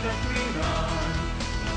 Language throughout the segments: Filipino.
katwiran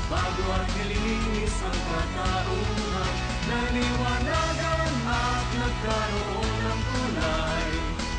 bago at nilinis ang katauhan Naliwanagan at nagkaroon ng kulay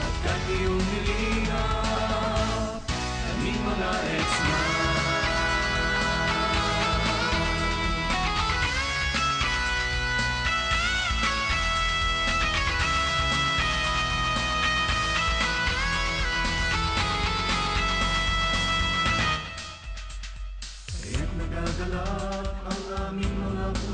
Pagkat iyong nilingap Kaming mga ex-man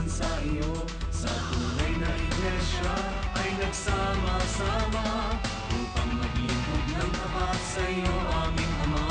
pingisan sa iyo. Sa tunay na iglesia ay nagsama-sama Upang maglingkod ng tapat sa iyo aming Ama.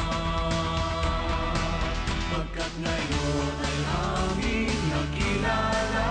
Pagkat ngayon ay aming nakilala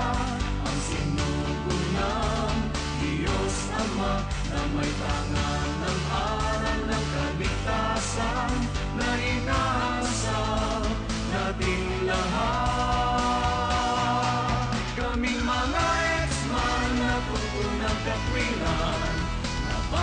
Ang sinugunang Diyos Ama Na may tangan ng aral ng kaligtasan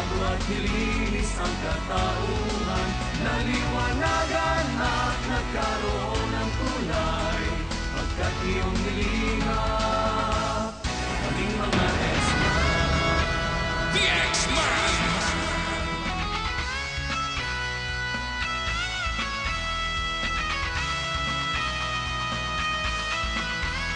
bago at nilinis ang katauhan Naliwanagan at nagkaroon ng kulay Pagkat iyong nilingap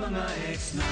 mga ex na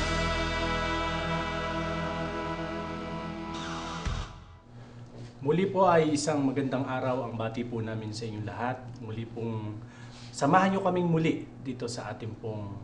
Muli po ay isang magandang araw ang bati po namin sa inyong lahat. Muli pong samahan nyo kaming muli dito sa ating pong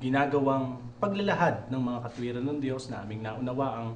ginagawang paglalahad ng mga katwiran ng Diyos na aming naunawa ang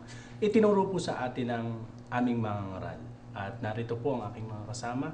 itinuro po sa atin ng aming mga ngaral. At narito po ang aking mga kasama.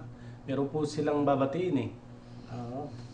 Meron po silang babatiin eh. Oo.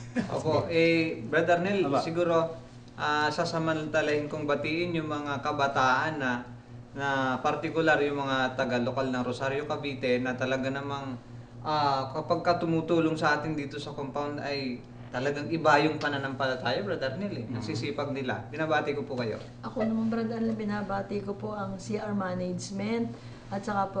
Opo, eh, Brother Nel, Aba. siguro ah sasamantalahin kong batiin yung mga kabataan na na particular yung mga taga-lokal ng Rosario Cavite na talaga namang ah, kapag ka tumutulong sa atin dito sa compound ay talagang iba yung pananampalataya, Brother Nel. Eh. Nagsisipag nila. Binabati ko po kayo. Ako naman, brother, na binabati ko po ang CR Management at saka po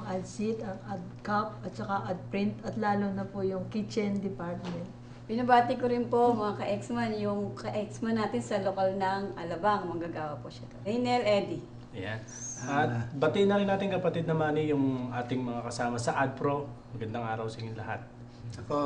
ang AdSeat, ang AdCap, at saka AdPrint, at lalo na po yung Kitchen Department. Binabati ko rin po mga ka-ex-man, yung ka-ex-man natin sa lokal ng Alabang, manggagawa po siya. Raynel Eddy. Ayan. At batiin na rin natin kapatid na Manny yung ating mga kasama sa AdPro. Magandang araw sa inyong lahat. Ako,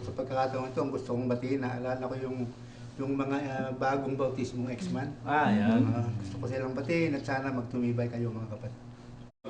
sa pagkakataon ito, gusto kong batiin, naalala ko yung yung mga ah, bagong bautismong ex-man. Ah, ayan. Ah, gusto ko silang batiin at sana magtumibay kayo mga kapatid.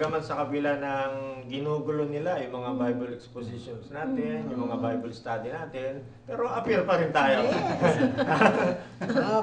Bagaman sa kabila ng ginugulo nila yung mga Bible expositions natin, yung mga Bible study natin, pero appear pa rin tayo.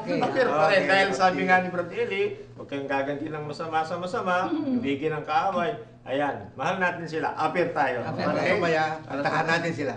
Okay. appear pa rin Okay, dahil sabi nga ni Brad Eli, huwag kayong gaganti ng masama sa masama, ibigin ng kaaway. Ayan, mahal natin sila, appear tayo. Appear. Okay? sumaya, atakan natin sila.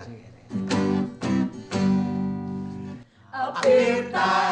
Appear tayo,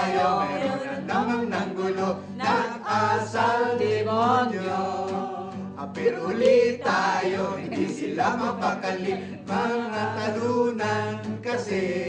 Apir ulit tayo, hindi sila mapakali, mga talunan kasi.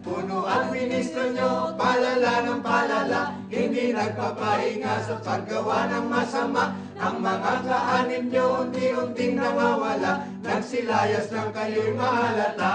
Puno at ministro nyo, palala ng palala, hindi nagpapahinga sa paggawa ng masama. Ang mga kaanib nyo, unti-unting nawawala, nagsilayas lang kayo'y mahalata.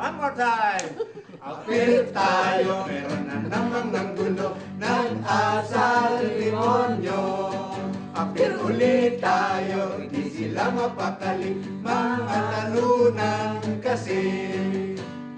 One more time! Apir tayo, meron na namang ng gulo, nag-asal demonyo. Apir ulit tayo, hindi sila mapakali, mga talunan kasi.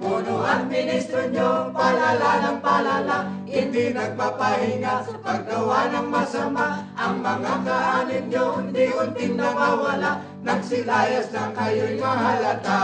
Puno at ministro nyo, palala ng palala, hindi nagpapahinga sa paggawa ng masama. Ang mga kaanib nyo, unti-unting nawawala, nagsilayas lang kayo'y mahalata.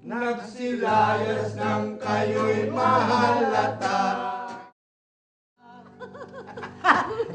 Nagsilayas ng kayo'y mahalata.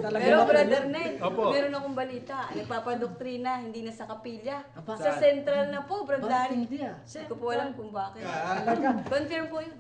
Talaga Pero brother. Ned, Opo. meron akong balita. Nagpapadoktrina, hindi na sa kapilya. Apa? Sa central na po, Brad Bakit Larry. hindi ah? Hindi ko po alam kung bakit. Talaga. Confirm po yun.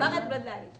Bakit Brad Larry?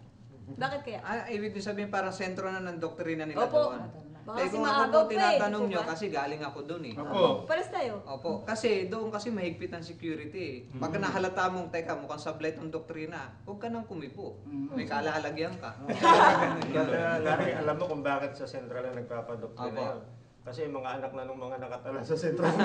Bakit kaya? Ah, ibig sabihin parang sentro na ng doktrina nila Opo. doon. Baka eh kasi kung ako po pa eh, tinatanong di nyo, ba? kasi galing ako doon eh. Opo. Pares tayo. Opo, kasi doon kasi mahigpit ang security eh. Pag nahalata mong, teka, mukhang sablay tong doktrina, huwag ka nang kumipo. May kalahalagyan ka. Brother Larry, alam mo kung bakit sa sentral na nagpapadoktrina Opo. yun? Kasi yung mga anak na nung mga nakatala sa sentral.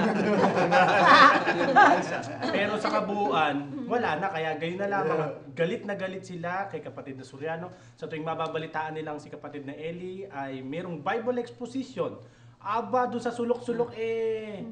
Pero sa kabuuan, wala na. Kaya gayon na lamang. Galit na galit sila kay kapatid na Suriano. Sa tuwing mababalitaan nilang si kapatid na Eli ay merong Bible exposition. Aba, doon sa sulok-sulok eh,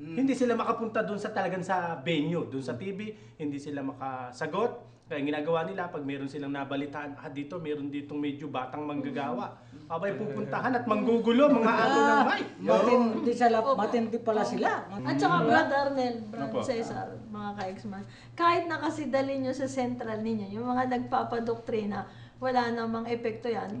hindi sila makapunta doon sa talagang sa venue, doon sa TV, hindi sila makasagot. Kaya ginagawa nila, pag meron silang nabalitaan, ah dito, meron ditong medyo batang manggagawa. Abay, pupuntahan at manggugulo, mga ato ng mic. Matindi sila, matindi pala sila. Diba? Ah, At saka Brad Arnel, Brad Opo. Cesar, mga ka-ex-man, kahit na kasi dali nyo sa central ninyo, yung mga nagpapadoktrina, wala namang epekto yan.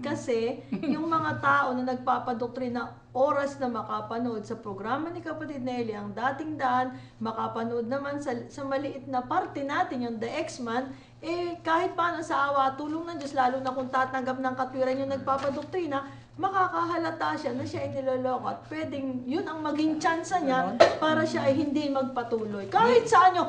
Kasi yung mga tao na nagpapadoktrina, oras na makapanood sa programa ni Kapatid Nelly, ang dating daan, makapanood naman sa, sa maliit na parte natin, yung The X-Man, eh kahit paano sa awa, tulong ng Diyos, lalo na kung tatanggap ng katwiran yung nagpapadoktrina, makakahalata siya na siya ay niloloko at pwedeng yun ang maging tsansa niya para siya ay hindi magpatuloy. Kahit saan nyo,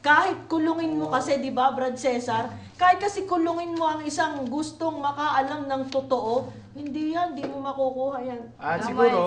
kahit kulungin mo kasi, di ba, Brad Cesar, kahit kasi kulungin mo ang isang gustong makaalam ng totoo, hindi yan, di mo makukuha yan. At Tama, siguro,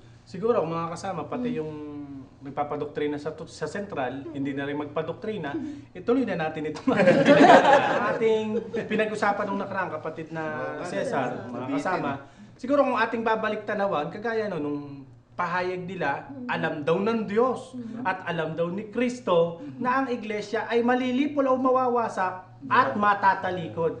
siguro ang mga kasama, pati yung nagpapadoktrina sa, sa central, hindi na rin magpadoktrina, ituloy na natin ito. ang ating pinag-usapan nung nakarang kapatid na Cesar, mga kasama, siguro kung ating babalik tanawan, kagaya no, nung pahayag nila, alam daw ng Diyos at alam daw ni Kristo na ang iglesia ay malilipol o mawawasak at matatalikod.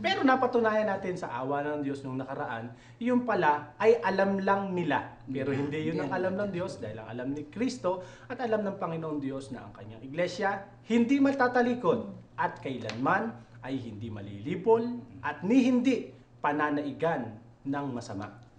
Pero napatunayan natin sa awa ng Diyos nung nakaraan, yung pala ay alam lang nila. Pero hindi yun ang alam ng Diyos dahil ang alam ni Kristo at alam ng Panginoon Diyos na ang kanyang iglesia hindi matatalikod at kailanman ay hindi malilipol at ni hindi pananaigan ng masama.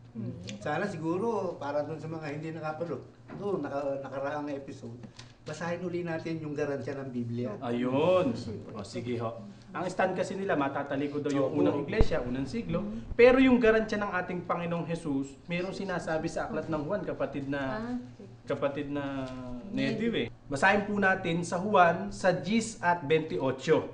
Sana siguro, para dun sa mga hindi nakapanood, doon, naka, nakaraang episode, basahin uli natin yung garansya ng Biblia. Ayun. O sige ho. Ang stand kasi nila, matatalikod daw yung Oo. unang iglesia, unang siglo. Pero yung garansya ng ating Panginoong Jesus, mayroong sinasabi sa aklat ng Juan, kapatid na Ah, kapatid na Nediw eh. Basahin po natin sa Juan sa 10 at 28.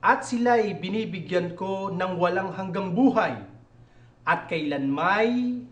At sila'y binibigyan ko ng walang hanggang buhay at kailanmay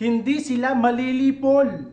hindi sila malilipol.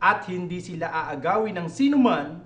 At hindi sila aagawin ng sinuman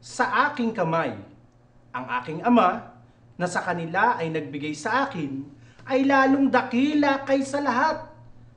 sa aking kamay. Ang aking ama na sa kanila ay nagbigay sa akin ay lalong dakila kaysa lahat.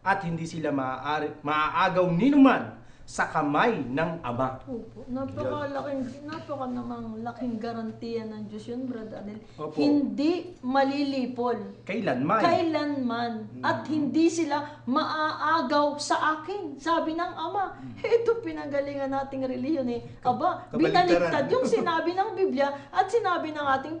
At hindi sila maaari, maaagaw ninuman sa kamay ng ama. Opo. Napakalaking, napaka namang laking garantiya ng Diyos yun, Brad Anel. Opo. Hindi malilipol. Kailanman. Kailanman. At hindi sila maaagaw sa akin. Sabi ng Ama. Ito pinagalingan nating reliyon eh. Aba, binaliktad yung sinabi ng Biblia at sinabi ng ating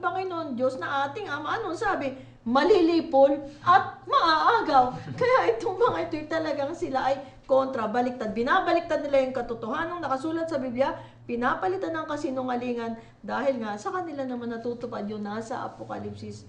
Panginoon Diyos na ating Ama. Anong sabi? Malilipol at maaagaw. Kaya itong mga ito talagang sila ay kontra, baliktad. Binabaliktad nila yung katotohanan nakasulat sa Biblia, pinapalitan ng kasinungalingan dahil nga sa kanila naman natutupad yung nasa Apokalipsis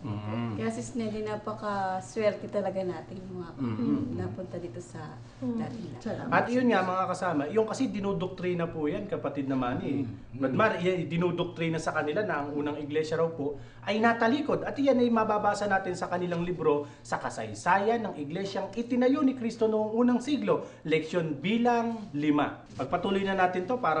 Mm. Kaya sis Nelly, napaka-swerte talaga natin yung mga Mhm. napunta dito sa Mm. lang. Salamat. At yun nga mga kasama, yung kasi dinodoktrina po yan, kapatid naman eh. But mar, yan, dinodoktrina sa kanila na ang unang iglesia raw po ay natalikod. At yan ay mababasa natin sa kanilang libro sa kasaysayan ng iglesyang itinayo ni Kristo noong unang siglo, leksyon bilang lima. Pagpatuloy na natin to para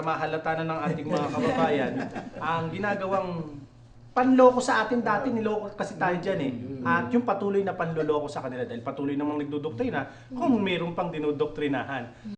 mahalata na ng ating mga kababayan ang ginagawang panloko sa atin dati, niloko kasi tayo dyan eh. At yung patuloy na panloloko sa kanila dahil patuloy namang nagdodoktrina kung mayroon pang dinodoktrinahan.